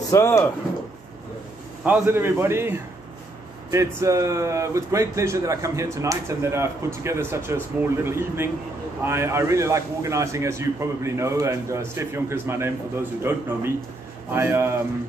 So, how's it, everybody? It's uh, with great pleasure that I come here tonight and that I've put together such a small little evening. I, I really like organizing, as you probably know, and uh, Steph is my name for those who don't know me. I, um,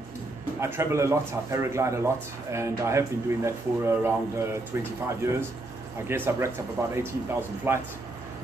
I travel a lot, I paraglide a lot, and I have been doing that for around uh, 25 years. I guess I've racked up about 18,000 flights.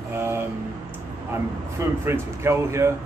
Um, I'm firm friends with Carol here,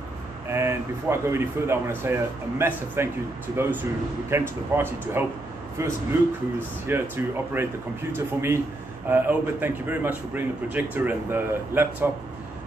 and before I go any further, I want to say a, a massive thank you to those who, who, came to the party to help. First, Luke, who's here to operate the computer for me. Uh, Albert, thank you very much for bringing the projector and the laptop.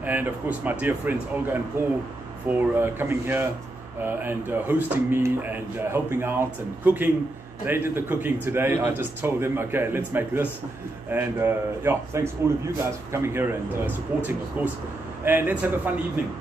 And of course, my dear friends Olga and Paul for uh, coming here uh, and uh, hosting me and uh, helping out and cooking. They did the cooking today. I just told them, okay, let's make this. And uh, yeah, thanks all of you guys for coming here and supporting, of course. And let's have a fun evening.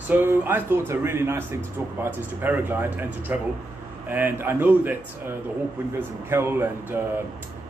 So I thought a really nice thing to talk about is to paraglide and to travel. And I know that uh, the Hawkwingers and Kel and, uh,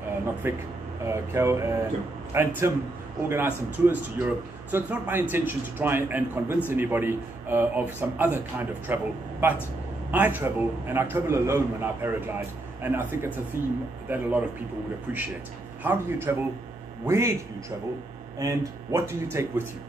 uh, not Vic, uh, Kel and Tim. and Tim organize some tours to Europe. So it's not my intention to try and convince anybody uh, of some other kind of travel, but I travel and I travel alone when I paraglide. And I think it's a theme that a lot of people would appreciate. How do you travel? Where do you travel? And what do you take with you?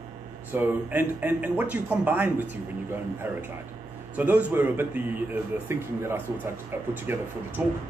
So, and, and, and what you combine with you when you go and paraglide? So those were a bit the, uh, the thinking that I thought I'd, I'd, put together for the talk.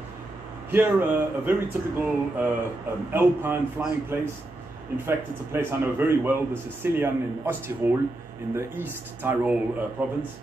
Here, uh, a very typical uh, um, alpine flying place. In fact, it's a place I know very well. This is Sillian in Osttirol, in the East Tyrol uh, province.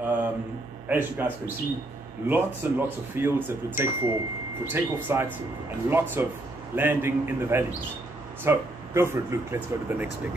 Um, as you guys can see, lots and lots of fields that would take for, for takeoff sites and lots of landing in the valleys. So, go for it, Luke. Let's go to the next pic.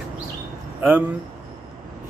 Um,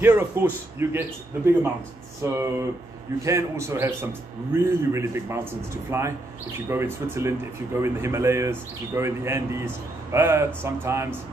here, of course, you get the bigger mountains. So you can also have some really, really big mountains to fly. If you go in Switzerland, if you go in the Himalayas, if you go in the Andes, but sometimes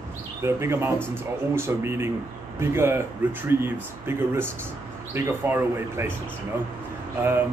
the bigger mountains are also meaning bigger retrieves, bigger risks, bigger faraway places, you know. Um,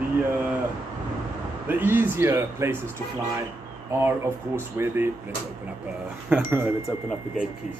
the, uh, the easier places to fly are, of course, where the, let's open up, uh, let's open up the gate, please.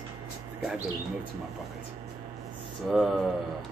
I have the remote in my pocket. So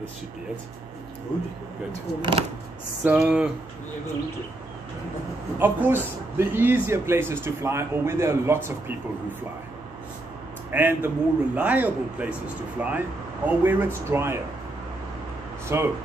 this should be it. Good. So of course the easier places to fly or where there are lots of people who fly. And the more reliable places to fly are where it's drier. So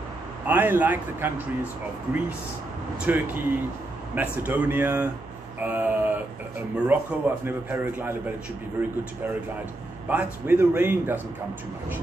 I like the countries of Greece, Turkey, Macedonia, uh, Morocco, I've never paraglided, but it should be very good to paraglide. But where the rain doesn't come too much.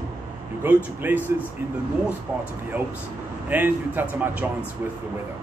You go to places in the north part of the Alps and you take a chance with the weather.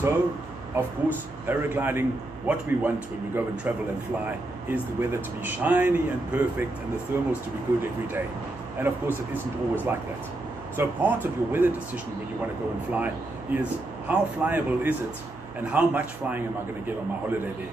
So, of course, paragliding, what we want when we go and travel and fly is the weather to be shiny and perfect and the thermals to be good every day. And of course, it isn't always like that. So part of your weather decision when you want to go and fly is how flyable is it and how much flying am I going to get on my holiday there?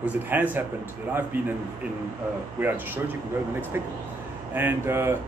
Because it has happened that I've been in, in uh, where I just showed you, you can go to the next picture. and uh,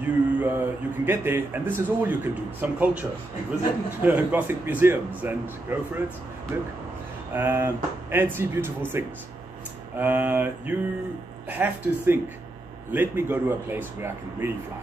you uh, you can get there, and this is all you can do. Some culture, visit Gothic museums, and go for it, look, um, and see beautiful things. Uh, you have to think, let me go to a place where I can really fly.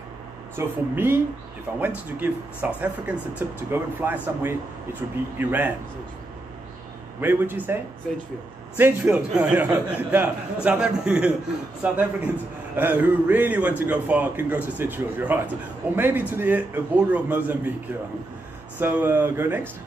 So for me, if I wanted to give South Africans a tip to go and fly somewhere, it would be Iran. Where would you say? Sedgefield. Sedgefield. yeah, yeah. South, African, South Africans uh, who really want to go far can go to Sedgefield, you're right. Or maybe to the uh, border of Mozambique. Yeah. So uh, go next.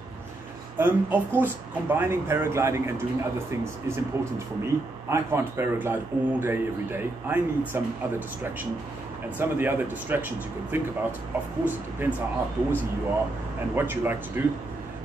Um, of course, combining paragliding and doing other things is important for me. I can't paraglide all day, every day. I need some other distraction. And some of the other distractions you can think about, of course, it depends how outdoorsy you are and what you like to do.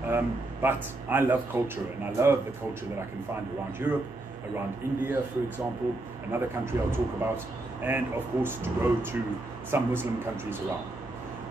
Um, but I love culture and I love the culture that I can find around Europe, around India, for example, another country I'll talk about, and of course to go to some Muslim countries around.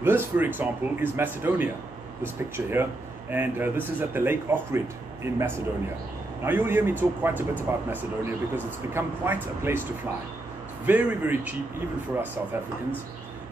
This, for example, is Macedonia, this picture here, and uh, this is at the Lake Ohrid in Macedonia. Now you'll hear me talk quite a bit about Macedonia because it's become quite a place to fly. It's very, very cheap, even for us South Africans.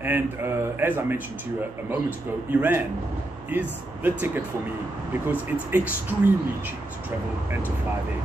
And uh, as I mentioned to you a, a moment ago, Iran is the ticket for me because it's extremely cheap to travel and to fly there.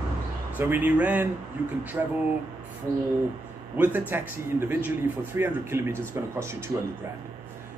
So in Iran, you can travel for with a taxi individually for 300 kilometers, it's going to cost you 200 grand.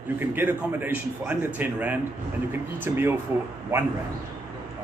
you can get accommodation for under 10 Rand and you can eat a meal for 1 Rand.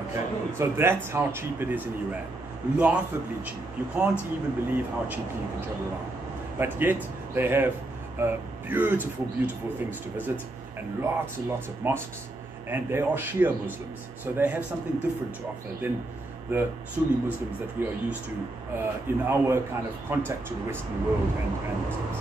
Okay? So that's how cheap it is in Iran. Laughably cheap. You can't even believe how cheaply you can travel around. But yet, they have uh, beautiful, beautiful things to visit and lots and lots of mosques. And they are Shia Muslims. So they have something different to offer than the Sunni Muslims that we are used to uh, in our kind of contact to the Western world and, and Muslims.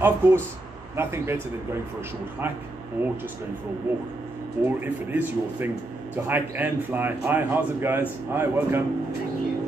Of course, nothing better than going for a short hike or just going for a walk. Or if it is your thing, to hike and fly. Hi, how's it guys? Hi, welcome.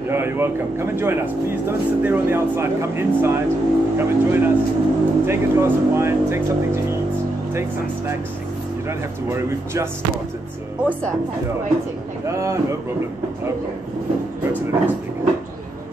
Yeah, you're welcome. Come and join us. Please don't sit there on the outside. Come inside. Come and join us. Take a glass of wine. Take something to eat. Take some snacks. You don't have to worry. We've just started. So. Awesome. Thanks Yeah. for waiting. Thank you. Ah, no problem. No problem. Go to the next thing.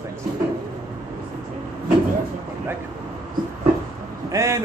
Thanks. One back.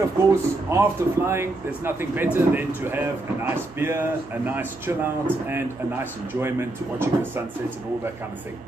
Of course, after flying, there's nothing better than to have a nice beer, a nice chill out, and a nice enjoyment, watching the sunset and all that kind of thing.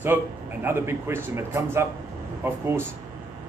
So, another big question that comes up, of course,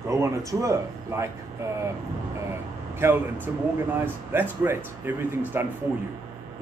go on a tour like uh, uh, Kel and Tim organize. That's great. Everything's done for you.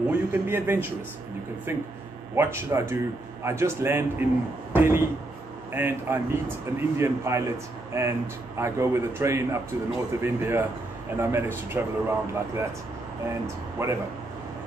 Or you can be adventurous and you can think, what should I do? I just land in Delhi and I meet an Indian pilot and I go with a train up to the north of India and I manage to travel around like that and whatever.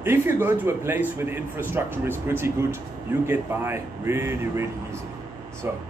If you go to a place where the infrastructure is pretty good, you get by really, really easily. So,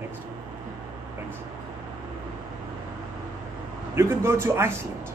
next. Thanks. You can go to Iceland.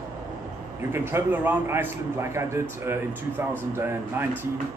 You can travel around Iceland like I did uh, in 2019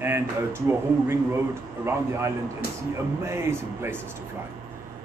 and uh, do a whole ring road around the island and see amazing places to fly.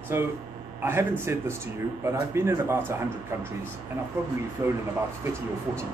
So I haven't said this to you, but I've been in about 100 countries and I've probably flown in about 30 or 40.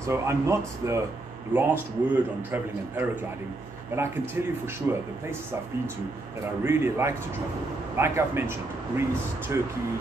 So I'm not the last word on traveling and paragliding, but I can tell you for sure the places I've been to that I really like to travel, like I've mentioned, Greece, Turkey,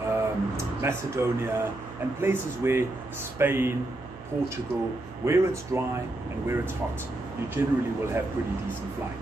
um, Macedonia, and places where Spain, Portugal, where it's dry and where it's hot, you generally will have pretty decent flying.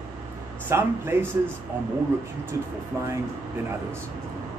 Some places are more reputed for flying than others.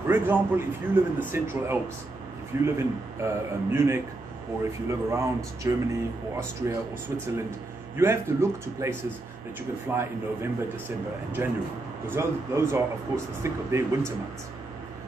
For example, if you live in the Central Alps, if you live in uh, uh, Munich, or if you live around Germany or Austria or Switzerland, you have to look to places that you can fly in November, December, and January, because those, those are, of course, the thick of their winter months.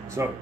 So,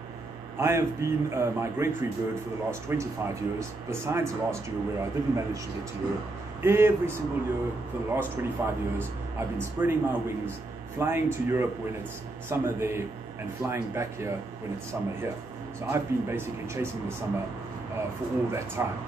I have been a migratory bird for the last 25 years, besides last year where I didn't manage to get to Europe. Every single year for the last 25 years, I've been spreading my wings, flying to Europe when it's summer there, and flying back here when it's summer here. So I've been basically chasing the summer uh, for all that time.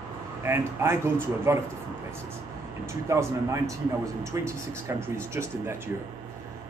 And I go to a lot of different places. In 2019, I was in 26 countries just in that year.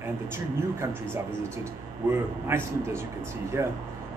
And the two new countries I visited were Iceland, as you can see here,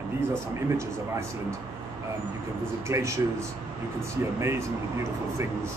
and these are some images of Iceland. Um, you can visit glaciers, you can see amazingly beautiful things,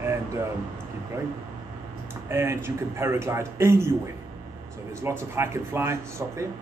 and um, keep going. And you can paraglide anywhere. So there's lots of hike and fly, stop there.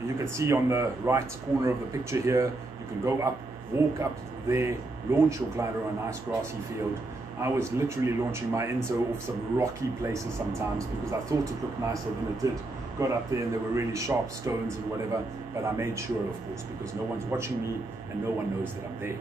And you can see on the right corner of the picture here, you can go up, walk up there, launch your glider on a nice grassy field. I was literally launching my Enzo off some rocky places sometimes because I thought it looked nicer than it did got up there and there were really sharp stones and whatever, but I made sure, of course, because no one's watching me and no one knows that I'm there.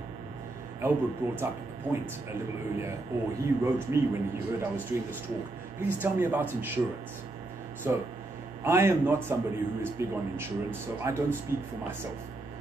Albert brought up a point a little earlier, or he wrote me when he heard I was doing this talk. Please tell me about insurance. So, I am not somebody who is big on insurance, so I don't speak for myself.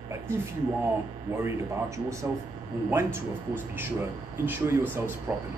But if you are worried about yourself, or want to, of course, be sure, insure yourselves properly.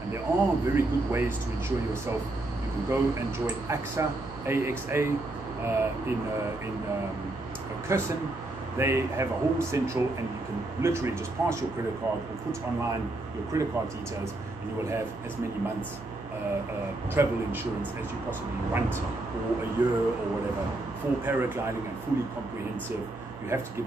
And there are very good ways to insure yourself. You can go and join AXA, AXA uh, in, uh, in um, Curson. They have a whole central, and you can literally just pass your credit card or put online your credit card details, and you will have as many months uh, uh, travel insurance as you possibly want, or a year or whatever, for paragliding and fully comprehensive. You have to give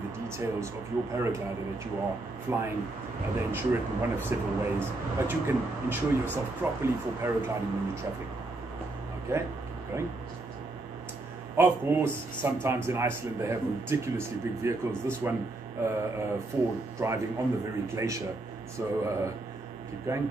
the details of your paraglider that you are flying. Uh, they insure it in one of several ways, but you can insure yourself properly for paragliding when you're traveling. Okay, going. Of course, sometimes in Iceland they have ridiculously big vehicles. This one, uh, uh, Ford, driving on the very glacier. So uh, keep going.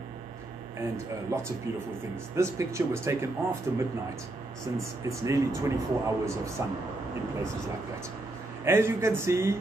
And uh, lots of beautiful things. This picture was taken after midnight, since it's nearly 24 hours of sun in places like that. As you can see,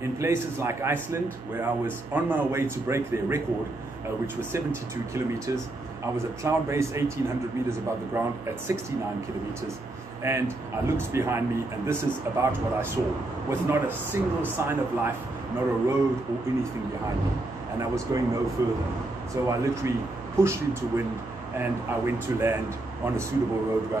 in places like Iceland, where I was on my way to break their record, uh, which was 72 kilometers. I was at cloud base 1800 meters above the ground at 69 kilometers. And I looked behind me, and this is about what I saw, with not a single sign of life, not a road or anything behind me. And I was going no further. So I literally pushed into wind and I went to land on a suitable road where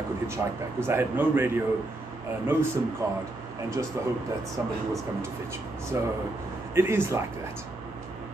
I could hitchhike back because I had no radio, uh, no SIM card, and just the hope that somebody was coming to fetch me. So it is like that.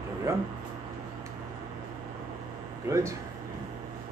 There we are. Good.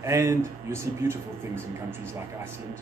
And you see beautiful things in countries like Iceland.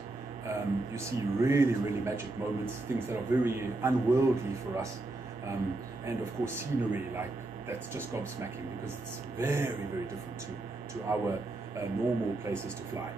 Um, you see really, really magic moments, things that are very unworldly for us. Um, and of course, scenery like that's just gobsmacking because it's very, very different to, to our uh, normal places to fly.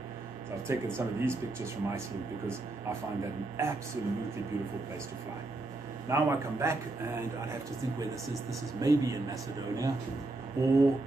So I've taken some of these pictures from Iceland because I find that an absolutely beautiful place to fly. Now I come back and I'd have to think where this is. This is maybe in Macedonia or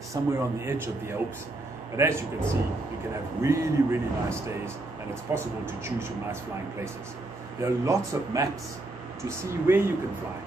somewhere on the edge of the Alps. But as you can see, you can have really, really nice days and it's possible to choose some nice flying places. There are lots of maps to see where you can fly.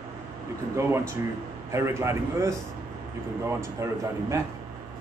You can go onto Paragliding Earth, you can go onto Paragliding Map,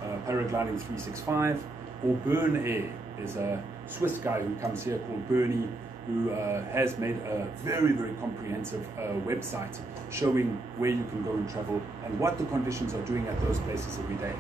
uh, Paragliding 365, or Burn Air. There's a Swiss guy who comes here called Bernie who uh, has made a very, very comprehensive uh, website showing where you can go and travel and what the conditions are doing at those places every day.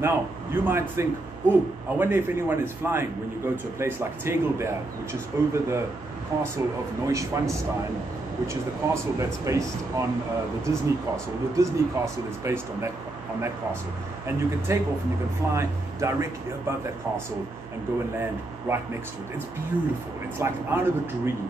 Now, you might think, oh, I wonder if anyone is flying when you go to a place like Tegelberg, which is over the castle of Neuschwanstein, which is the castle that's based on uh, the Disney castle. The Disney castle is based on that on that castle. And you can take off and you can fly directly above that castle and go and land right next to it. It's beautiful. It's like out of a dream.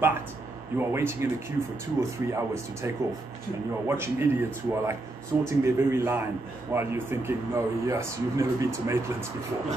But you are waiting in a queue for two or three hours to take off. And you are watching idiots who are like sorting their very line while you're thinking, no, yes, you've never been to Maitland's before.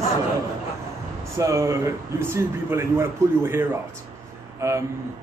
so, so, you see people and you want to pull your hair out. Um,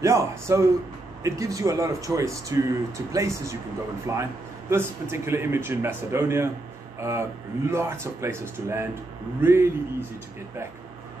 yeah, so it gives you a lot of choice to, to places you can go and fly. This particular image in Macedonia, uh, lots of places to land, really easy to get back.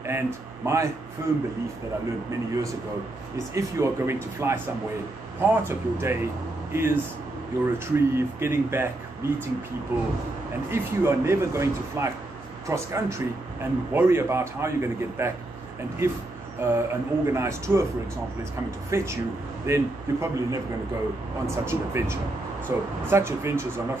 And my firm belief that I learned many years ago is if you are going to fly somewhere, part of your day is your retrieve, getting back, meeting people. And if you are never going to fly cross country and worry about how you're going to get back, and if uh, an organized tour, for example, is coming to fetch you, then you're probably never going to go on such an adventure. So such adventures are not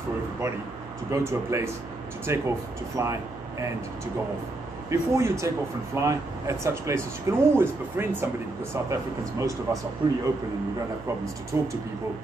for everybody to go to a place, to take off, to fly, and to go off. Before you take off and fly at such places, you can always befriend somebody because South Africans, most of us are pretty open and we don't have problems to talk to people.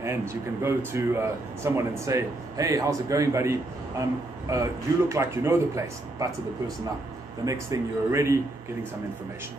And you can go to uh, someone and say, hey, how's it going, buddy? Um, uh, you look like you know the place. Butter the person up. The next thing, you're already getting some information.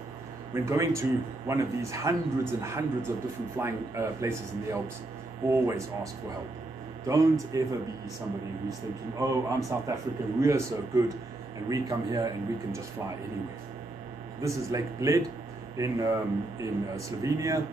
When going to one of these hundreds and hundreds of different flying uh, places in the Alps, always ask for help. Don't ever be somebody who's thinking, oh, I'm South African, we're so good, and we come here and we can just fly anywhere. This is Lake Bled in, um, in uh, Slovenia.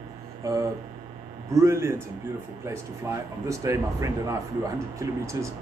Uh, brilliant and beautiful place to fly. On this day, my friend and I flew 100 kilometers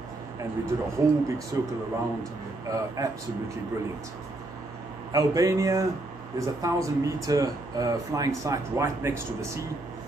and we did a whole big circle around. Uh, absolutely brilliant. Albania, there's a thousand meter uh, flying site right next to the sea.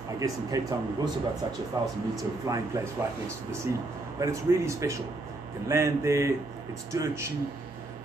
I guess in Cape Town we've also got such a thousand meter flying place right next to the sea. But it's really special. You can land there, it's dirt cheap.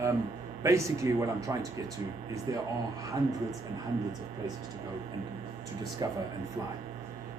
Um, basically what I'm trying to get to is there are hundreds and hundreds of places to go and to discover and fly.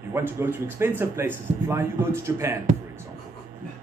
You want to go to expensive places and fly, you go to Japan, for example.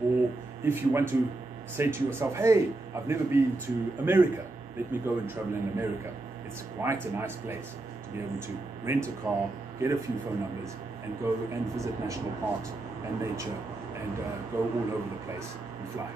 Or if you want to say to yourself, hey, I've never been to America, let me go and travel in America. It's quite a nice place to be able to rent a car, get a few phone numbers, and go and visit national parks and nature and uh, go all over the place and fly.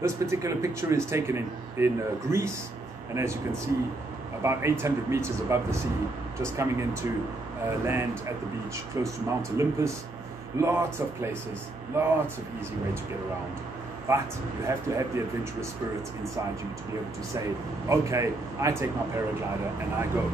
This particular picture is taken in, in uh, Greece, and as you can see, about 800 meters above the sea, just coming into uh, land at the beach close to Mount Olympus. Lots of places, lots of easy way to get around. But you have to have the adventurous spirit inside you to be able to say, okay, I take my paraglider and I go.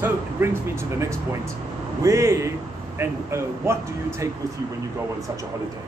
So it brings me to the next point. Where and uh, what do you take with you when you go on such a holiday?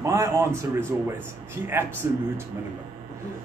My answer is always the absolute minimum.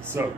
So,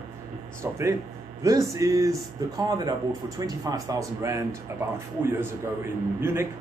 stop there. This is the car that I bought for 25,000 Rand about four years ago in Munich.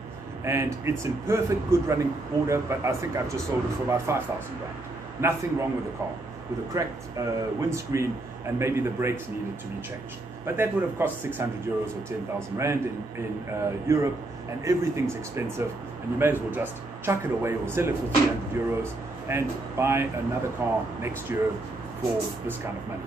and it's in perfect good running order, but I think I've just sold it for about 5,000 rand. Nothing wrong with the car, with a cracked uh, windscreen and maybe the brakes needed to be changed. But that would have cost 600 euros or 10,000 rand in, in uh, Europe, and everything's expensive, and you may as well just chuck it away or sell it for 300 euros and buy another car next year for this kind of money.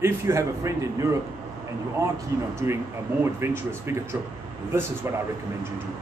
If you have a friend in Europe and you are keen on doing a more adventurous, bigger trip, this is what I recommend you do.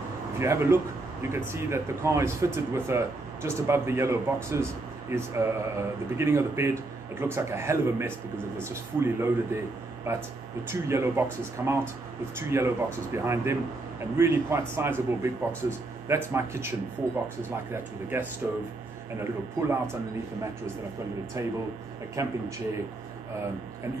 If you have a look, you can see that the car is fitted with a, just above the yellow boxes is uh, uh, uh, the beginning of the bed. It looks like a hell of a mess because it was just fully loaded there. But the two yellow boxes come out with two yellow boxes behind them and really quite sizable big boxes. That's my kitchen, four boxes like that with a gas stove and a little pull out underneath the mattress that I've got a little table, a camping chair, um, an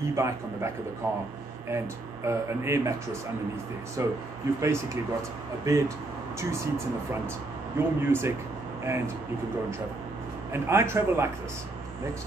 e-bike on the back of the car and uh, an air mattress underneath there. So you've basically got a bed, two seats in the front, your music, and you can go and travel. And I travel like this. Next.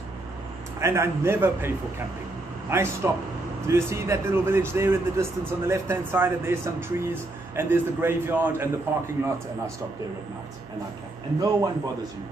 And I never pay for camping. I stop. Do you see that little village there in the distance on the left hand side? And there's some trees, and there's the graveyard and the parking lot, and I stop there at night and I camp. And no one bothers you.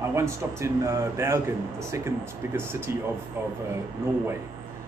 I once stopped in uh, Bergen, the second biggest city of, of uh, Norway.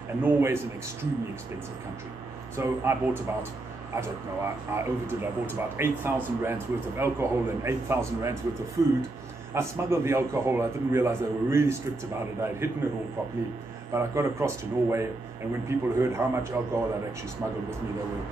And Norway is an extremely expensive country. So I bought about I don't know, I, I overdid I bought about 8,000 rands worth of alcohol and 8,000 rands worth of food. I smuggled the alcohol, I didn't realize they were really strict about it, I had hidden it all properly. But I got across to Norway, and when people heard how much alcohol I'd actually smuggled with me, they were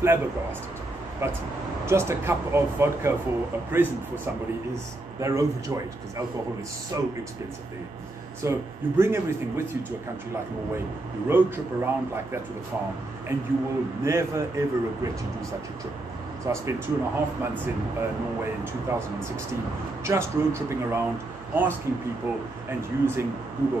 flabbergasted. But just a cup of vodka for a present for somebody is, they're overjoyed because alcohol is so expensive there. So you bring everything with you to a country like Norway, you road trip around like that with a car, and you will never ever regret to do such a trip. So I spent two and a half months in uh, Norway in 2016, just road tripping around, asking people and using Google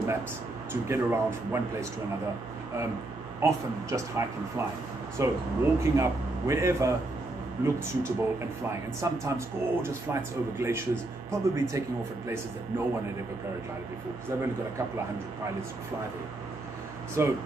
Maps to get around from one place to another, um, often just hiking, flying. So walking up wherever looked suitable and flying. And sometimes gorgeous flights over glaciers, probably taking off at places that no one had ever paraglided before, because they've only got a couple of hundred pilots to fly there. So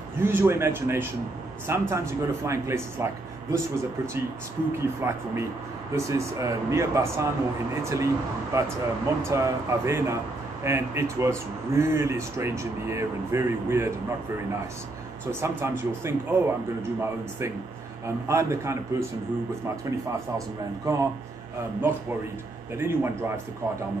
use your imagination. Sometimes you go to flying places like this was a pretty spooky flight for me. This is uh, near Bassano in Italy, but uh, Monte Avena, and it was really strange in the air and very weird and not very nice. So sometimes you'll think, oh, I'm going to do my own thing. Um, I'm the kind of person who, with my 25,000 Rand car, um, not worried that anyone drives the car down the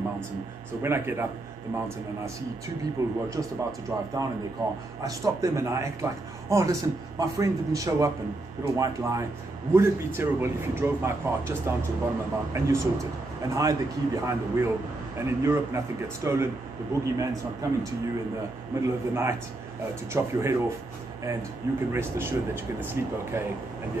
mountain. So when I get up the mountain and I see two people who are just about to drive down in their car, I stop them and I act like, oh, listen, my friend didn't show up and little white lie. Would it be terrible if you drove my car just down to the bottom of the mountain and you sorted and hide the key behind the wheel? And in Europe, nothing gets stolen. The boogeyman's not coming to you in the middle of the night uh, to chop your head off and you can rest assured that you're going to sleep okay and be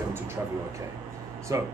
able to travel okay. So,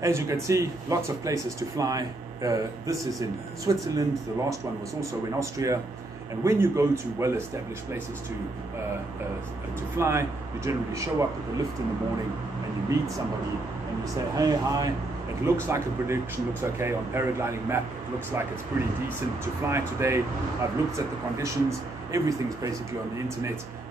as you can see, lots of places to fly. Uh, this is in Switzerland. The last one was also in Austria. And when you go to well-established places to uh, uh, to fly, you generally show up at the lift in the morning and you meet somebody and you say, "Hey, hi." It looks like a prediction looks okay on paragliding map. It looks like it's pretty decent to fly today. I've looked at the conditions. Everything's basically on the internet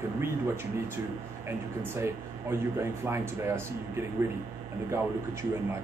you can read what you need to, and you can say, are you going flying today? I see you getting ready. And the guy will look at you and like,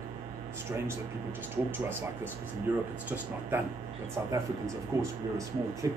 strange that people just talk to us like this, because in Europe it's just not done. But South Africans, of course, we're a small clique.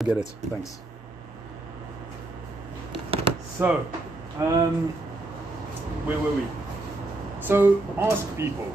I get it, thanks. So, um, where were we? So ask people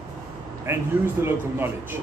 and use the local knowledge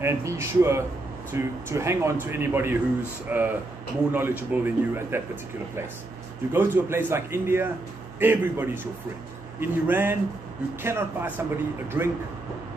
and be sure to, to hang on to anybody who's uh, more knowledgeable than you at that particular place. You go to a place like India, everybody's your friend. In Iran, you cannot buy somebody a drink,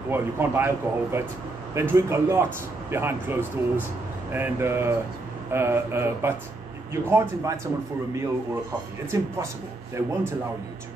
well, you can't buy alcohol, but they drink a lot behind closed doors. And uh, uh, uh, but you can't invite someone for a meal or a coffee. It's impossible. They won't allow you to.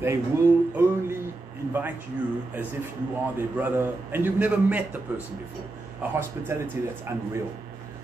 They will only invite you as if you are their brother and you've never met the person before. A hospitality that's unreal.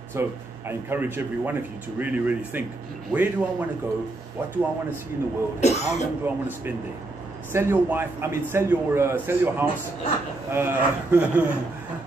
So I encourage every one of you to really, really think, where do I want to go? What do I want to see in the world? How long do I want to spend there? Sell your wife, I mean, sell your, uh, sell your house. Uh,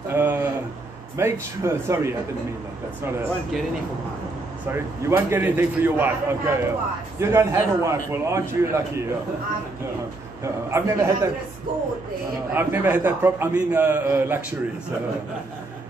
uh, make sure, sorry, I didn't mean that. That's not a... I won't get anything for mine. Sorry? You won't get anything for your wife. Okay. Wife. You don't have a wife. Well, aren't you lucky? Uh, I've never had that. There, uh, I've never had that prop. I mean, uh, uh, luxury. So,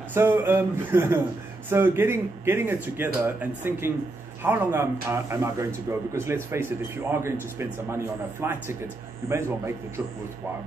so, um, so getting getting it together and thinking, how long am, uh, am I going to go? Because let's face it, if you are going to spend some money on a flight ticket, you may as well make the trip worthwhile.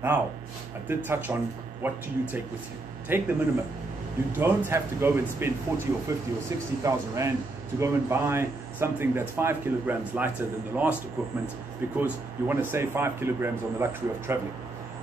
Now, I did touch on what do you take with you. Take the minimum. You don't have to go and spend 40 or 50 or 60,000 Rand to go and buy something that's five kilograms lighter than the last equipment because you want to save five kilograms on the luxury of traveling.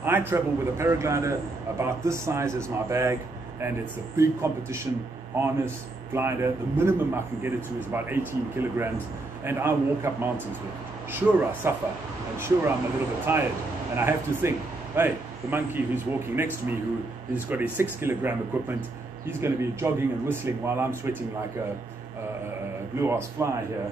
I travel with a paraglider about this size as my bag and it's a big competition harness glider. The minimum I can get it to is about 18 kilograms and I walk up mountains with it. Sure I suffer and sure I'm a little bit tired and I have to think, hey, the monkey who's walking next to me who has got his six kilogram equipment, he's going to be jogging and whistling while I'm sweating like a, a, blue ass fly here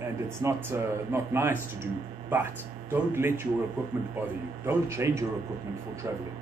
and it's not, uh, not nice to do. But don't let your equipment bother you. Don't change your equipment for traveling.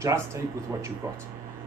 Just take with what you've got.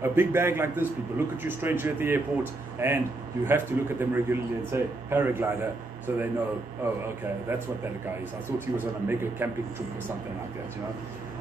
A big bag like this, people look at you strangely at the airport and you have to look at them regularly and say, paraglider, so they know, oh, okay, that's what that guy is. I thought he was on a mega camping trip or something like that, you know.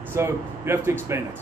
So you have to explain it.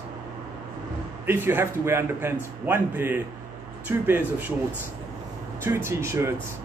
If you have to wear underpants, one pair, two pairs of shorts, two t-shirts,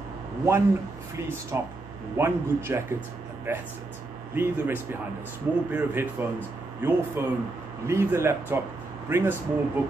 one fleece top, one good jacket, and that's it. Leave the rest behind. A small pair of headphones, your phone, leave the laptop, bring a small book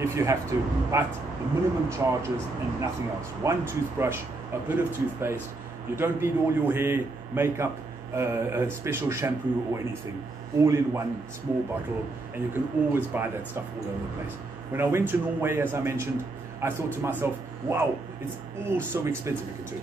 if you have to, but the minimum charges and nothing else. One toothbrush, a bit of toothpaste. You don't need all your hair, makeup, uh, a special shampoo or anything. All in one small bottle, and you can always buy that stuff all over the place. When I went to Norway, as I mentioned, I thought to myself, wow, it's all so expensive in Turkey.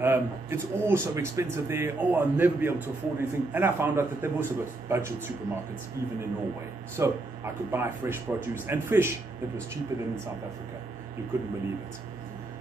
Um, it's all so expensive there. Oh, I'll never be able to afford anything. And I found out that they've also got budget supermarkets, even in Norway. So I could buy fresh produce and fish that was cheaper than in South Africa. You couldn't believe it.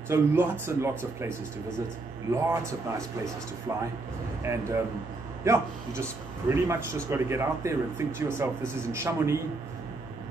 So lots and lots of places to visit, lots of nice places to fly. And um, yeah, you just pretty much just got to get out there and think to yourself, this is in Chamonix.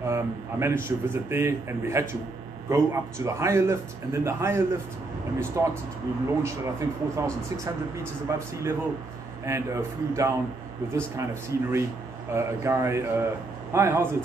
Um, I managed to visit there and we had to go up to the higher lift and then the higher lift and we started, we launched at I think 4,600 meters above sea level and uh, flew down with this kind of scenery. Uh, a guy, uh, hi, how's it?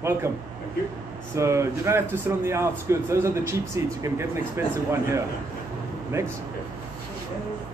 Welcome. Thank you. So you don't have to sit on the outskirts. Those are the cheap seats. You can get an expensive one here. Next.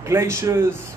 Glaciers,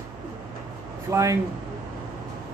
flying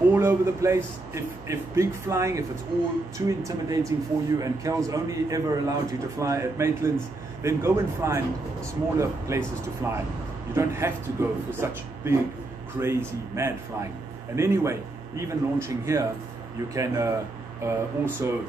all over the place. If, if big flying, if it's all too intimidating for you and Kel's only ever allowed you to fly at Maitland's, then go and find smaller places to fly. You don't have to go for such big, crazy, mad flying. And anyway, even launching here, you can uh, uh, also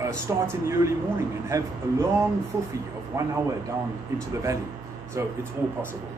uh, start in the early morning and have a long foofy of one hour down into the valley. So it's all possible.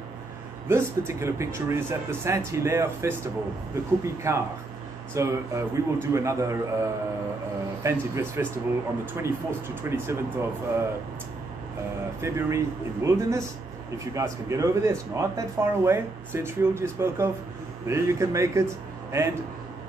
This particular picture is at the Saint-Hilaire Festival, the Coupe Icare. So uh, we will do another uh, uh, fancy dress festival on the 24th to 27th of uh, uh, February in Wilderness. If you guys can get over there, it's not that far away. Sedgefield you spoke of, there you can make it. And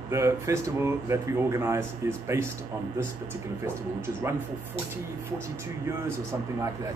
the festival that we organize is based on this particular festival, which is run for 40, 42 years or something like that.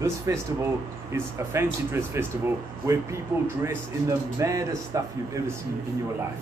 This festival is a fancy dress festival where people dress in the maddest stuff you've ever seen in your life.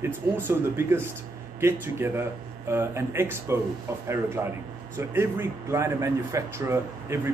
It's also the biggest get together uh, and expo of paragliding. So every glider manufacturer, every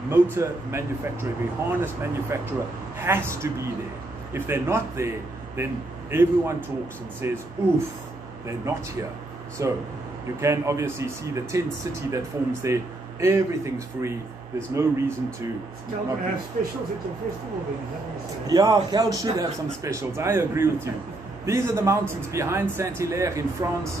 motor manufacturer, every harness manufacturer has to be there. If they're not there, then everyone talks and says, oof, they're not here. So you can obviously see the tent city that forms there. Everything's free. There's no reason to Cal not have specials at your festival then, is that what you're saying? Yeah, Cal should have some specials. I agree with you. These are the mountains behind Saint-Hilaire in France.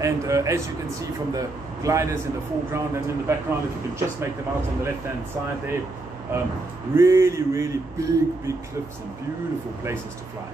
And uh, as you can see from the gliders in the foreground and in the background, if you can just make them out on the left-hand side there, um, really, really big, big cliffs and beautiful places to fly.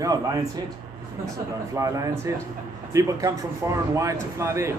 Yeah, Lion's Head. Don't fly Lion's Head. People come from far and wide to fly there.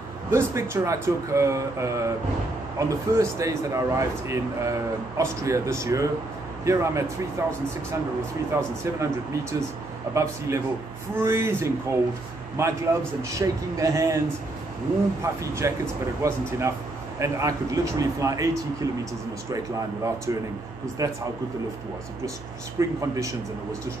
This picture I took uh, uh, on the first days that I arrived in uh, Austria this year. Here I'm at 3,600 or 3,700 meters above sea level, freezing cold. My gloves and shaking their hands, warm puffy jackets, but it wasn't enough. And I could literally fly 18 kilometers in a straight line without turning, because that's how good the lift was. It was spring conditions and it was just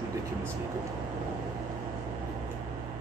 ridiculously good.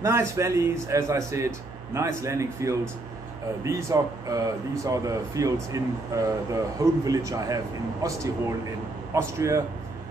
Nice valleys, as I said, nice landing fields. Uh, these are uh, these are the fields in uh, the home village I have in Osttirol in Austria,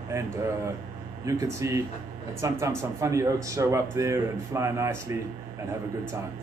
and uh, you can see that sometimes some funny oaks show up there and fly nicely and have a good time.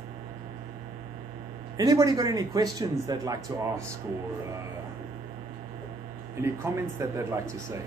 Anybody got any questions they'd like to ask or uh, any comments that they'd like to say?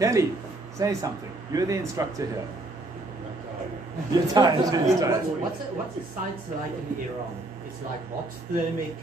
Kelly, say something. You're the instructor here. You're tired. You're tired. What's it, what's the sites like in Iran? It's like hot, thermic.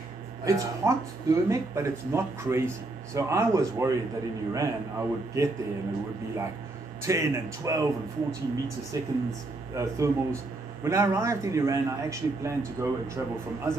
It's um, hot, thermic, but it's not crazy. So I was worried that in Iran I would get there and it would be like 10 and 12 and 14 meter seconds uh, thermals. When I arrived in Iran, I actually planned to go and travel from uh,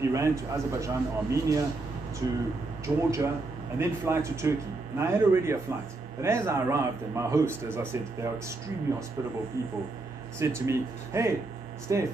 Iran to Azerbaijan, Armenia, to Georgia, and then fly to Turkey. And I had already a flight. But as I arrived, and my host, as I said, they are extremely hospitable people, said to me, Hey, Steph,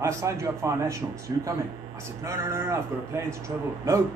I've signed you up for our nationals. You coming? I said, No, no, no, no, I've got a plan to travel. No,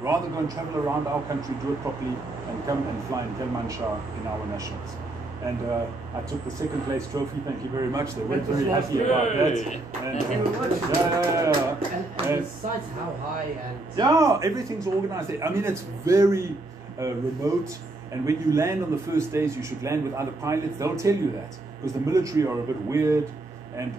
rather go and travel around our country, do it properly, and come and fly in Kermanshah in our nationals. And uh, I took the second place trophy. Thank you very much. They weren't very happy about that. And, uh, yeah, yeah, yeah, And, and the And- sites, how high and yeah, everything's organized. I mean, it's very uh, remote. And when you land on the first days, you should land with other pilots. They'll tell you that because the military are a bit weird. And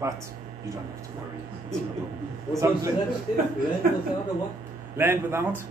but you don't have to worry. It's no problem. What Some was pla- that, Steve? Land without a what? land without.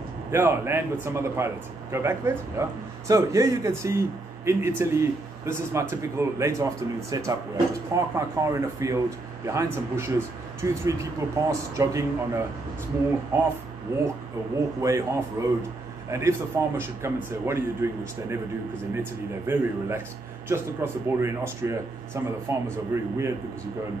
Yeah, land with some other pilots. Go back a bit. Yeah. So here you can see in Italy, this is my typical late afternoon setup where I just park my car in a field behind some bushes. Two, three people pass jogging on a small half walk, a walkway, half road. And if the farmer should come and say, "What are you doing?" which they never do because in Italy they're very relaxed. Just across the border in Austria, some of the farmers are very weird because you go and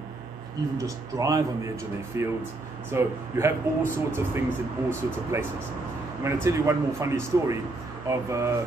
even just drive on the edge of their fields. So you have all sorts of things in all sorts of places. I'm going to tell you one more funny story of, uh,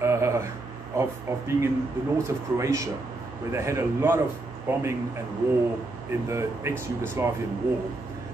uh, of, of being in the north of Croatia, where they had a lot of bombing and war in the ex-Yugoslavian war.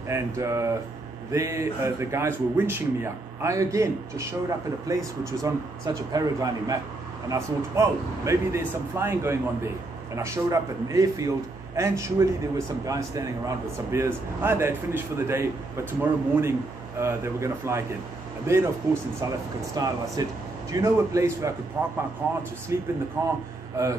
And uh, there, uh, the guys were winching me up. I again just showed up at a place which was on such a paragliding map, and I thought, whoa, maybe there's some flying going on there. And I showed up at an airfield, and surely there were some guys standing around with some beers. They had finished for the day, but tomorrow morning uh, they were going to fly again. And then, of course, in South African style, I said, do you know a place where I could park my car to sleep in the car uh,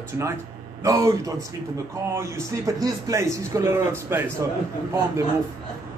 tonight? No, you don't sleep in the car. You sleep at his place. He's got a lot of space. So I palmed them off.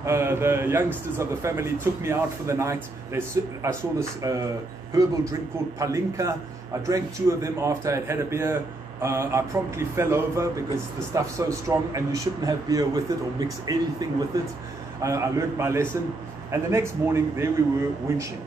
Uh, the youngsters of the family took me out for the night. They, I saw this uh, herbal drink called Palinka. I drank two of them after I had had a beer. Uh, I promptly fell over because the stuff's so strong and you shouldn't have beer with it or mix anything with it. Uh, I learned my lesson. And the next morning, there we were winching.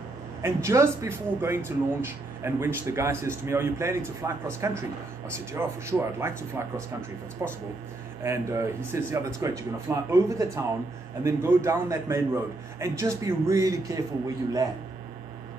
And just before going to launch and winch, the guy says to me, Are you planning to fly cross country? I said, Yeah, for sure. I'd like to fly cross country if it's possible. And uh, he says, Yeah, that's great. You're going to fly over the town and then go down that main road. And just be really careful where you land.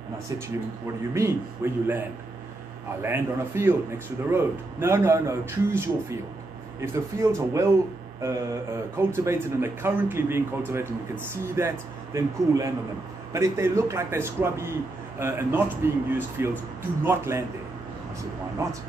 And I said to him, What do you mean, where you land? I land on a field next to the road. No, no, no. Choose your field. If the fields are well uh, uh, cultivated and they're currently being cultivated, and you can see that, then cool, land on them. But if they look like they're scrubby uh, and not being used fields, do not land there. I said, why not?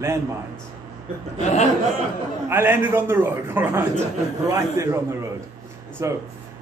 Landmines. I landed on the road, all right, right there on the road. So,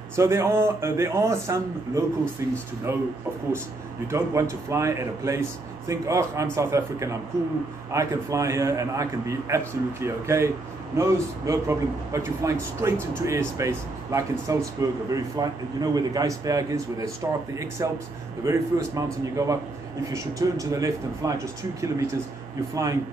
so there are uh, there are some local things to know. Of course, you don't want to fly at a place. Think, oh, I'm South African, I'm cool, I can fly here, and I can be absolutely okay. No, no problem. But you're flying straight into airspace, like in Salzburg, a very flight. You know where the Gaisberg is, where they start the X Alps, the very first mountain you go up. If you should turn to the left and fly just two kilometers, you're flying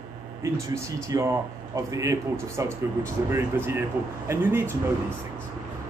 into CTR of the airport of Salzburg, which is a very busy airport, and you need to know these things.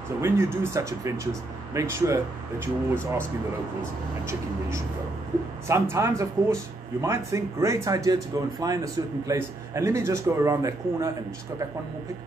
So when you do such adventures, make sure that you're always asking the locals and checking where you should go. Sometimes, of course, you might think, great idea to go and fly in a certain place, and let me just go around that corner and just go back one more pick.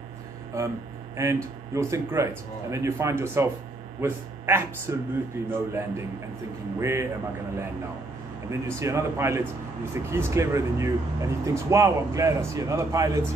Um, and you'll think, great. And then you find yourself with absolutely no landing and thinking, where am I going to land now? And then you see another pilot, you think he's cleverer than you, and he thinks, wow, I'm glad I see another pilot.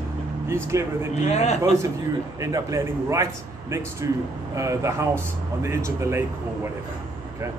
He's cleverer than me, and both of you end up landing right next to uh, the house on the edge of the lake or whatever. Okay?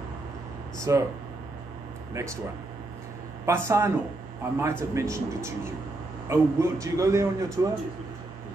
So, next one. Bassano, I might have mentioned it to you. Oh, well, do you go there on your tour?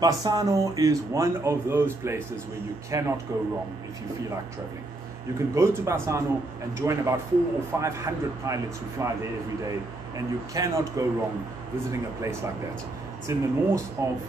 Bassano is one of those places where you cannot go wrong if you feel like traveling. You can go to Bassano and join about four or five hundred pilots who fly there every day, and you cannot go wrong visiting a place like that. It's in the north of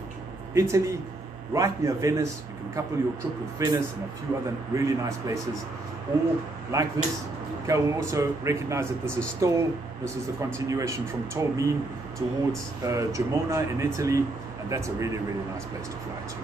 Italy, right near Venice. You can couple your trip with Venice and a few other really nice places. Or like this, Cal will also recognize that this is Stol. This is the continuation from Tolmin towards uh, Gemona in Italy, and that's a really, really nice place to fly to.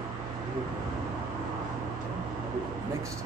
Next.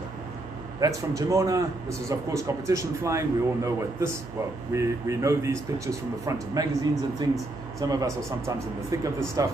That's from Gemona. This is, of course, competition flying. We all know what this, well, we, we know these pictures from the front of magazines and things. Some of us are sometimes in the thick of this stuff,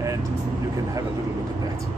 and you can have a little look at that.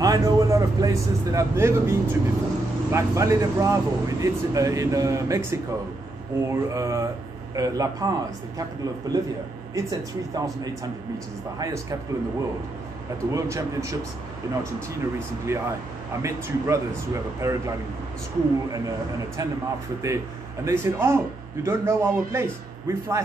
I know a lot of places that I've never been to before, like Valle de Bravo in, It's- uh, in uh, Mexico, or uh, uh, La Paz, the capital of Bolivia. It's at 3,800 meters, the highest capital in the world. At the World Championships in Argentina recently, I, I met two brothers who have a paragliding school and a, and a tandem outfit there, and they said, "Oh, you don't know our place? We fly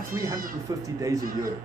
350 days a year."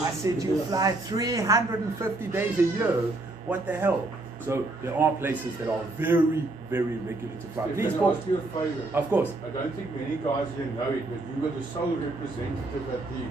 I said, "You fly 350 days a year? What the hell?" So there are places that are very, very regular to fly. Please, I ask you a favor? Of course. I don't think many guys here know it, but you were the sole representative at the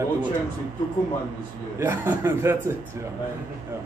At World Champs in Tucumán this year. Yeah, that's it. Yeah. Yeah.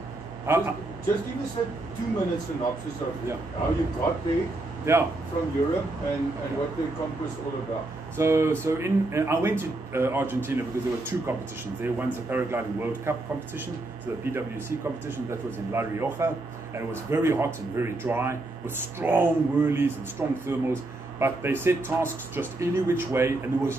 Uh, just, just give us a two minute synopsis of Yeah. how you got there yeah. from Europe and, and what the Compass all about. So, so in uh, I went to uh, Argentina because there were two competitions there. One's the paragliding World Cup competition, so the PWC competition that was in La Rioja, and it was very hot and very dry with strong whirlies and strong thermals. But they set tasks just any which way, and there was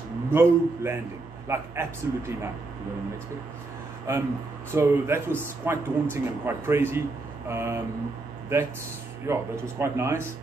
no landing, like absolutely none. You know, the next bit. Um, so that was quite daunting and quite crazy. Um, that yeah, that was quite nice.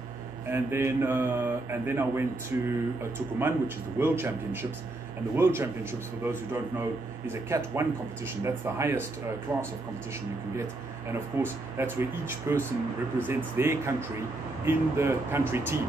And then uh, and then I went to uh, Tucumán, which is the World Championships. And the World Championships, for those who don't know, is a Cat 1 competition. That's the highest uh, class of competition you can get. And of course, that's where each person represents their country in the country team.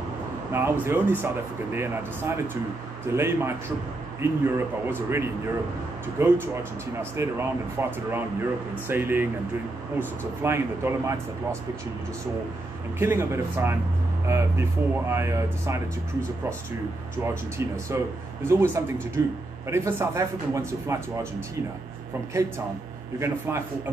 Now, I was the only South African there, and I decided to delay my trip in Europe. I was already in Europe to go to Argentina. I stayed around and farted around Europe and sailing and doing all sorts of flying in the Dolomites, that last picture you just saw, and killing a bit of time uh, before I uh, decided to cruise across to, to Argentina. So there's always something to do. But if a South African wants to fly to Argentina from Cape Town, you're going to fly for a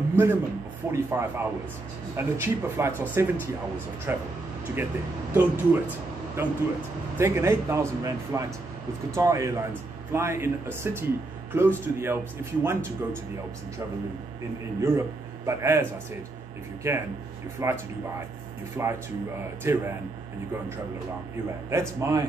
minimum of 45 hours. And the cheaper flights are 70 hours of travel to get there. Don't do it. Don't do it. Take an 8,000 Rand flight with Qatar Airlines, fly in a city close to the Alps if you want to go to the Alps and travel in, in, in Europe. But as I said, if you can, you fly to Dubai, you fly to uh, Tehran, and you go and travel around Iran. That's my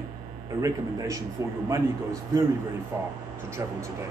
uh, recommendation for your money goes very, very far to travel today.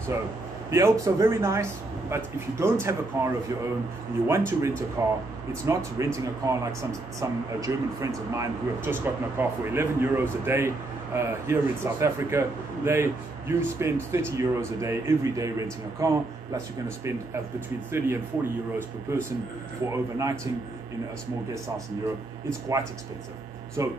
So the Alps are very nice, but if you don't have a car of your own and you want to rent a car, it's not renting a car like some some uh, German friends of mine who have just gotten a car for 11 euros a day uh, here in South Africa. They you spend 30 euros a day every day renting a car, plus you're going to spend uh, between 30 and 40 euros per person for overnighting in a small guest house in Europe. It's quite expensive. So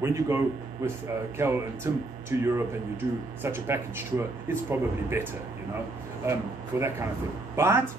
when you go with uh, Kel and Tim to Europe and you do such a package tour, it's probably better, you know, um, for that kind of thing. But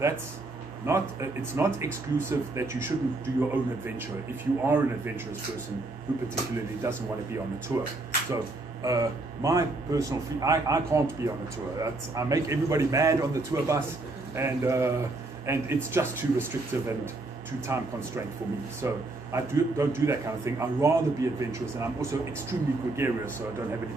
that's not, uh, it's not exclusive that you shouldn't do your own adventure if you are an adventurous person who particularly doesn't want to be on a tour. So uh, my personal, fe- I, I can't be on a tour. That's, I make everybody mad on the tour bus and, uh, and it's just too restrictive and too time constrained for me. So I do, don't do that kind of thing. I'd rather be adventurous, and I'm also extremely gregarious, so I don't have any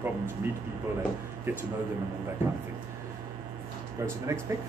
problem to meet people and get to know them and all that kind of thing. Go to the next pic.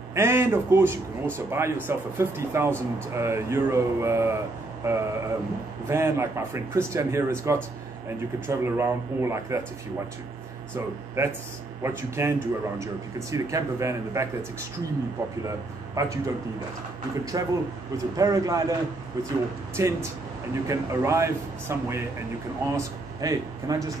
And of course, you can also buy yourself a 50,000 uh, euro uh, uh, um, van, like my friend Christian here has got, and you can travel around all like that if you want to. So that's what you can do around Europe. You can see the camper van in the back that's extremely popular, but you don't need that. You can travel with your paraglider, with your tent, and you can arrive somewhere and you can ask, hey, can I just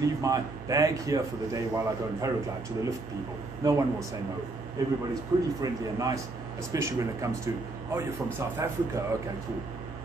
leave my bag here for the day while I go and paraglide to the lift people? No one will say no. Everybody's pretty friendly and nice, especially when it comes to, oh, you're from South Africa? Okay, cool.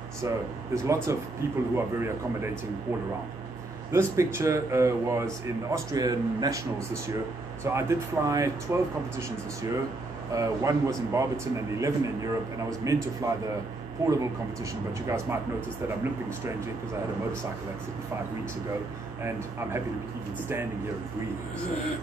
So there's lots of people who are very accommodating all around. This picture uh, was in the Austrian Nationals this year. So I did fly 12 competitions this year. Uh, one was in Barberton and 11 in Europe, and I was meant to fly the Porterville competition, but you guys might notice that I'm limping strangely because I had a motorcycle accident five weeks ago, and I'm happy to be even standing here and breathing. So,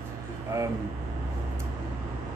um,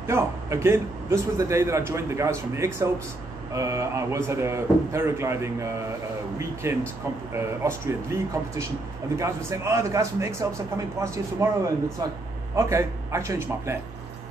yeah, again, this was the day that I joined the guys from the X Alps. Uh, I was at a paragliding uh, uh, weekend comp- Austrian league competition, and the guys were saying, "Oh, the guys from the X Alps are coming past here tomorrow," and it's like, okay, I changed my plan.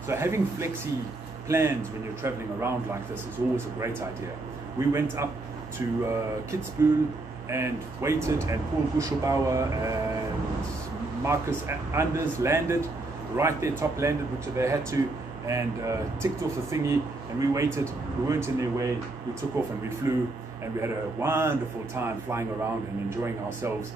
So having flexi plans when you're traveling around like this is always a great idea. We went up to uh, Kitzbühel and waited, and Paul Guschlbauer and Markus Anders landed right there, top landed, which they had to, and uh, ticked off the thingy. And we waited. We weren't in their way. We took off and we flew, and we had a wonderful time flying around and enjoying ourselves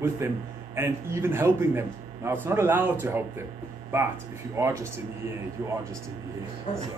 with them, and even helping them. Now it's not allowed to help them, but if you are just in the air, you are just in the air. So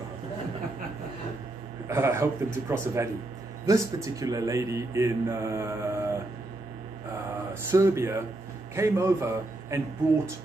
uh, help them to cross a valley. This particular lady in uh, uh, Serbia came over and brought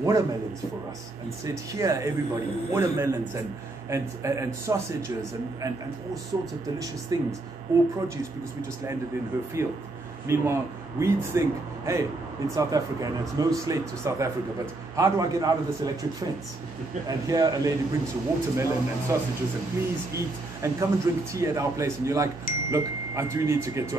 watermelons for us and said, Here, everybody, watermelons and, and, and sausages and, and, and all sorts of delicious things, all produce because we just landed in her field. Meanwhile, we'd think, hey, in South Africa, and it's no slate to South Africa, but how do I get out of this electric fence? and here a lady brings you watermelon and sausages, and please eat and come and drink tea at our place. And you're like, look, I do need to get to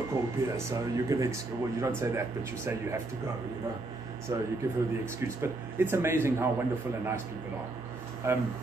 a cold beer, so you're gonna, well, you don't say that, but you say you have to go, you know. So you give her the excuse. But it's amazing how wonderful and nice people are. Um,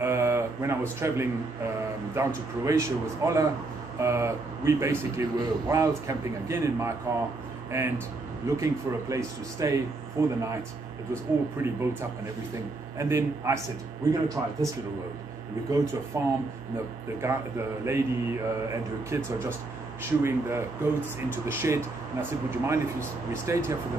uh, when I was traveling um, down to Croatia with Ola, uh, we basically were wild camping again in my car and looking for a place to stay for the night. It was all pretty built up and everything. And then I said, we're going to try this little road. And we go to a farm, and the, the, guy, the lady uh, and her kids are just shooing the goats into the shed. And I said, would you mind if you, we stayed here for the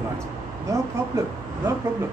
night? No problem, no problem.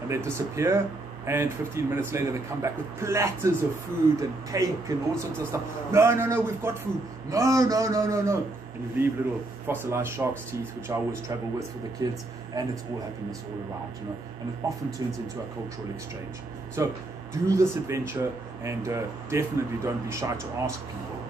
And they disappear and 15 minutes later they come back with platters of food and cake and all sorts of stuff. No, no, no, we've got food. No, no, no, no, no. And you leave little fossilized shark's teeth, which I always travel with for the kids, and it's all happiness all around, you know. And it often turns into a cultural exchange. So do this adventure and uh, definitely don't be shy to ask people.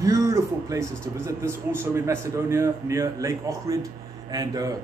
Beautiful places to visit. This also in Macedonia near Lake Ohrid and uh,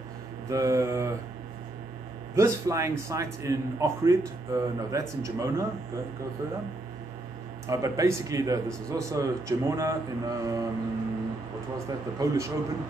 the this flying site in Ohrid, uh, no, that's in Gemona. Go, go further. Uh, but basically, the, this is also Gemona in um, what was that? The Polish Open.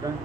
Going.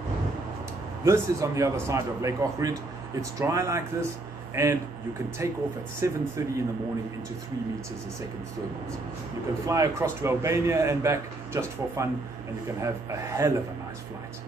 This is on the other side of Lake Ohrid. It's dry like this, and you can take off at 7:30 in the morning into three meters a second circles. You can fly across to Albania and back just for fun, and you can have a hell of a nice flight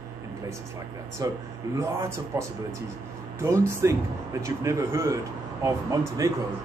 places like that. So lots of possibilities don't think that you've never heard of Montenegro,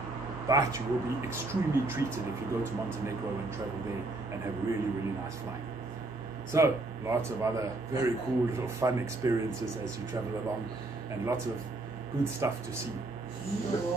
but you will be extremely treated if you go to Montenegro and travel there and have really, really nice flying. So, lots of other very cool little fun experiences as you travel along and lots of good stuff to see.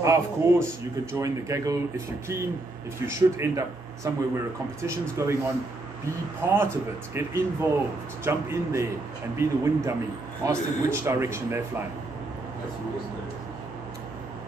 Of course, you can join the gaggle if you're keen. If you should end up somewhere where a competition's going on, be part of it, get involved, jump in there and be the wind dummy. Ask them which direction they're flying.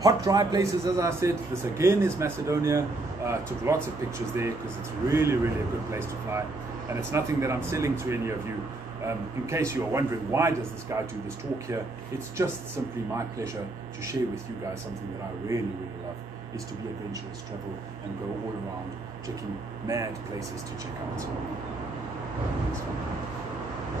Hot, dry places, as I said, this again is Macedonia. Uh, took lots of pictures there because it's really, really a good place to fly. And it's nothing that I'm selling to any of you. Um, in case you are wondering why does this guy do this talk here, it's just simply my pleasure to share with you guys something that I really, really love, is to be adventurous, travel and go all around checking mad places to check out.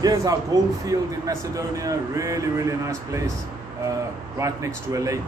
Here's our gold field in Macedonia, really, really nice place, uh, right next to a lake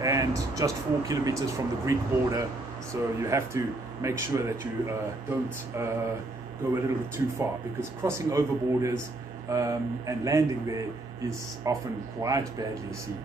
and just four kilometers from the Greek border. So you have to make sure that you uh, don't uh, go a little bit too far because crossing over borders um, and landing there is often quite badly seen.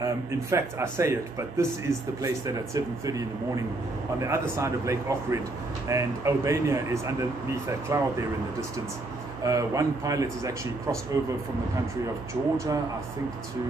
Um, in fact, I say it, but this is the place that at 7.30 in the morning on the other side of Lake Ohrid and Albania is underneath that cloud there in the distance. Uh, one pilot has actually crossed over from the country of Georgia, I think, to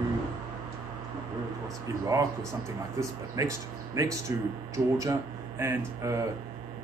where it was Iraq or something like this, but next next to Georgia, and uh,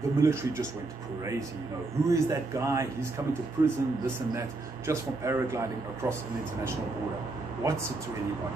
the military just went crazy. You know, who is that guy? He's coming to prison, this and that, just for paragliding across an international border. What's it to anybody?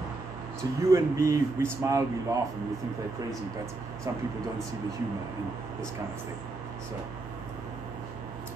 To you and me, we smile, we laugh, and we think they're crazy, but some people don't see the humor in this kind of thing. So,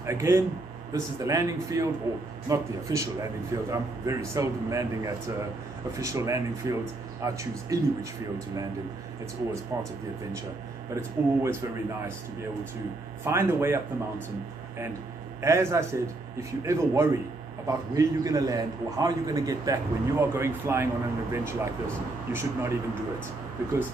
again, this is the landing field, or not the official landing field. I'm very seldom landing at uh, official landing fields. I choose any which field to land in. It's always part of the adventure, but it's always very nice to be able to find a way up the mountain. And as I said, if you ever worry about where you're going to land or how you're going to get back when you are going flying on an adventure like this, you should not even do it because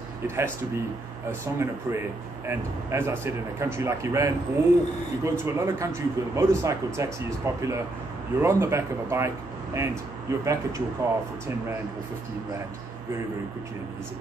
it has to be a song and a prayer. And as I said, in a country like Iran, or you go to a lot of countries where the motorcycle taxi is popular, you're on the back of a bike and you're back at your car for 10 Rand or 15 Rand very, very quickly and easily.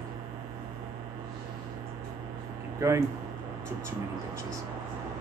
Keep going. Took too many pictures.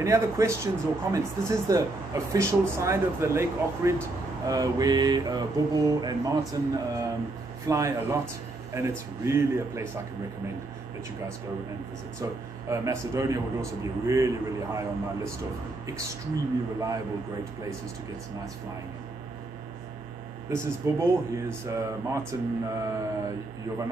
Any other questions or comments? This is the official side of the Lake Ohrid uh, where uh, Bobo and Martin um, fly a lot and it's really a place I can recommend that you guys go and visit. So uh, Macedonia would also be really, really high on my list of extremely reliable, great places to get some nice flying in. This is Bobo. He is uh, Martin uh,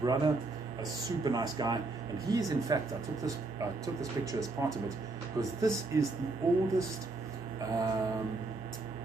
brother, a super nice guy. And he is, in fact, I took this, I took this picture as part of it because this is the oldest um,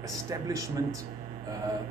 establishment uh, uh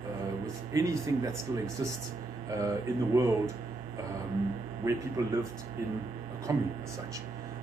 with anything that still exists uh, in the world um, where people lived in a commune as such.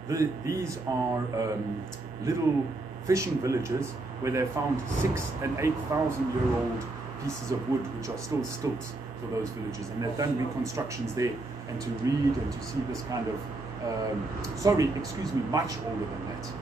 The, these are um, little fishing villages where they found six and eight thousand year old pieces of wood which are still stilts for those villages and they've done reconstructions there and to read and to see this kind of um, sorry excuse me much older than that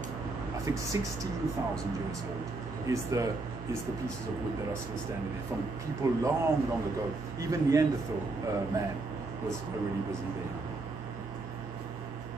I think 16,000 years old is the is the pieces of wood that are still standing there from people long, long ago. Even Neanderthal uh, man was already busy there.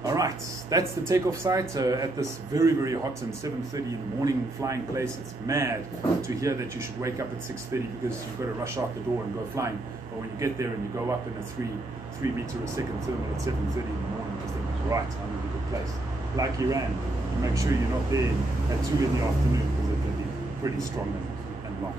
All right, that's the takeoff site uh, at this very, very hot and 7.30 in the morning flying place. It's mad to hear that you should wake up at 6.30 because you've got to rush out the door and go flying. But when you get there and you go up in a three, three meter a second thermal at 7.30 in the morning, you think, right, I'm in a good place. Like Iran, you make sure you're not there at 2 in the afternoon because will be pretty strong and, and lock.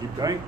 Keep going.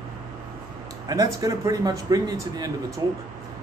And that's going to pretty much bring me to the end of the talk.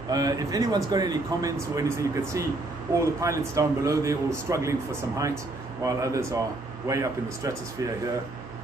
Uh, if anyone's got any comments or anything, you can see all the pilots down below they're all struggling for some height, while others are way up in the stratosphere here.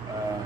Uh,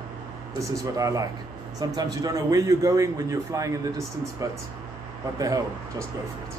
this is what I like. Sometimes you don't know where you're going when you're flying in the distance, but what the hell, just go for it.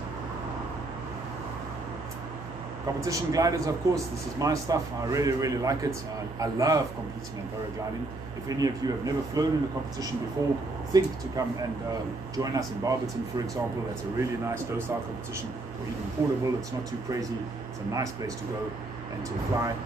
Competition gliders, of course, this is my stuff. I really, really like it. I, I love competing in paragliding. If any of you have never flown in a competition before, think to come and um, join us in Barberton, for example. That's a really nice docile competition, or even Porterville. It's not too crazy. It's a nice place to go and to fly.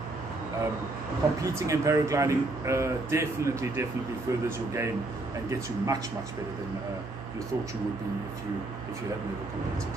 Um, competing in paragliding uh, definitely, definitely furthers your game and gets you much, much better than uh, you thought you would be if you if you had never competed.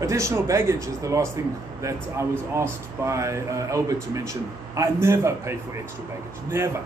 Additional baggage is the last thing that I was asked by uh, Albert to mention. I never pay for extra baggage, never.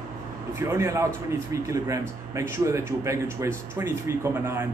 If you only allow 23 kilograms, make sure that your baggage weighs 23,97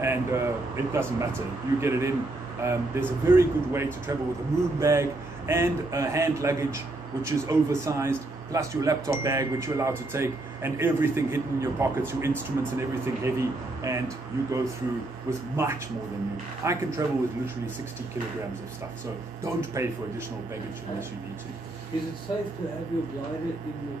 and uh, it doesn't matter. You get it in. Um, there's a very good way to travel with a moon bag and a hand luggage, which is oversized, plus your laptop bag, which you're allowed to take, and everything hidden in your pockets, your instruments and everything heavy, and you go through with much more than you. I can travel with literally 60 kilograms of stuff, so don't pay for additional baggage unless you need to. Is it safe to have your glider in your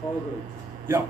cargo? Yeah.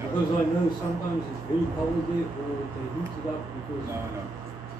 Because I know sometimes it's very cold there or they heat it up because... No, no.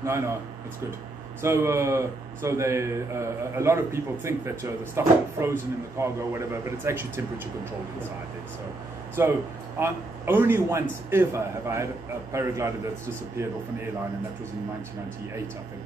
No, no, it's good. So, uh, so they, uh, a lot of people think that uh, the stuff is frozen in the cargo or whatever, but it's actually temperature controlled inside it. So, so um, only once ever have I had a paraglider that's disappeared off an airline, and that was in 1998, I think,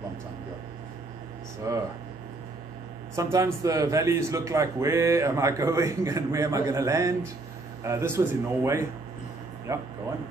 a long time ago. So, sometimes the valleys look like where am I going and where am I going to land? Uh, this was in Norway. Yeah, go on.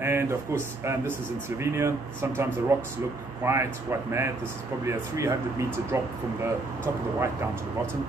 And of course, and this is in Slovenia. Sometimes the rocks look quite, quite mad. This is probably a 300 meter drop from the top of the white down to the bottom.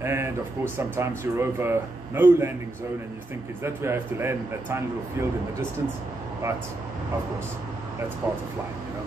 And of course, sometimes you're over no landing zone and you think, is that where I have to land, that tiny little field in the distance? But of course, that's part of flying, you know.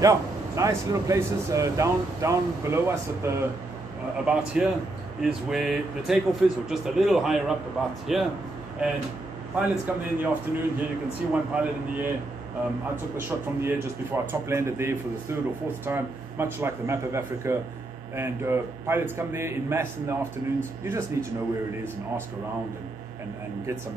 Yeah, nice little places. Uh, down, down below us at the, uh, about here is where the takeoff is, or just a little higher up about here. And pilots come there in the afternoon. Here you can see one pilot in the air. Um, I took the shot from the air just before I top landed there for the third or fourth time, much like the map of Africa. And uh, pilots come there in mass in the afternoons. You just need to know where it is and ask around and, and, and get some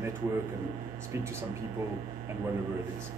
network and speak to some people and whatever it is.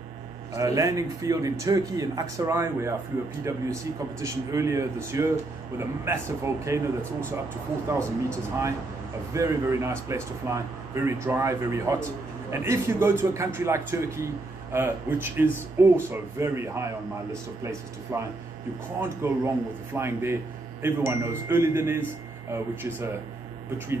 Uh, landing field in Turkey in Aksaray, where I flew a PWC competition earlier this year with a massive volcano that's also up to 4,000 meters high. A very, very nice place to fly. Very dry, very hot. And if you go to a country like Turkey, uh, which is also very high on my list of places to fly, you can't go wrong with the flying there. Everyone knows Ölüdeniz, uh, which is a between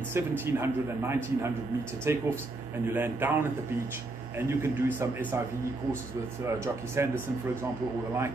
1700 and 1900 meter takeoffs, and you land down at the beach and you can do some SIV courses with uh, Jocky Sanderson, for example, or the like,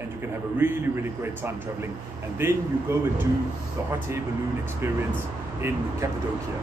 and you can have a really, really great time traveling. And then you go and do the hot air balloon experience in Cappadocia.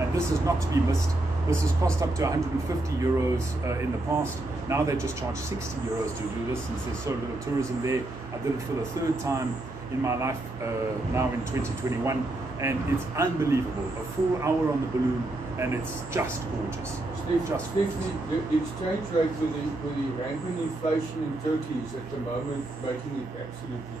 And this is not to be missed. This has cost up to 150 euros uh, in the past. Now they just charge 60 euros to do this since there's so little tourism there. I did it for the third time in my life uh, now in 2021 and it's unbelievable. A full hour on the balloon and it's just gorgeous. Steve, Just Steve, the, the exchange rate with the, with the rampant inflation in Turkey is at the moment making it absolutely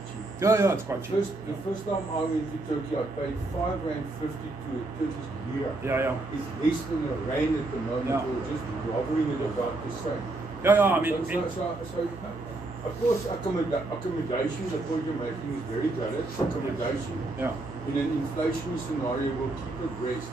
cheap. Yeah, yeah, it's quite cheap. First, the first time I went to Turkey, I paid five rand fifty to a Turkish lira. Yeah, yeah. It's less than a rand at the moment, Yeah. or just hovering at about the same. Yeah, yeah, I mean, so, so, so, so, of course, accommoda- accommodation, the point you're making is very valid. Accommodation yeah. in an inflation scenario will keep abreast.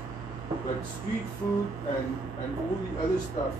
But street food and, and all the other stuff,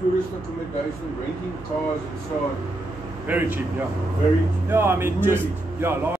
tourist accommodation, renting cars and so on, Very cheap, yeah. very Yeah, I mean, just, Really? yeah, last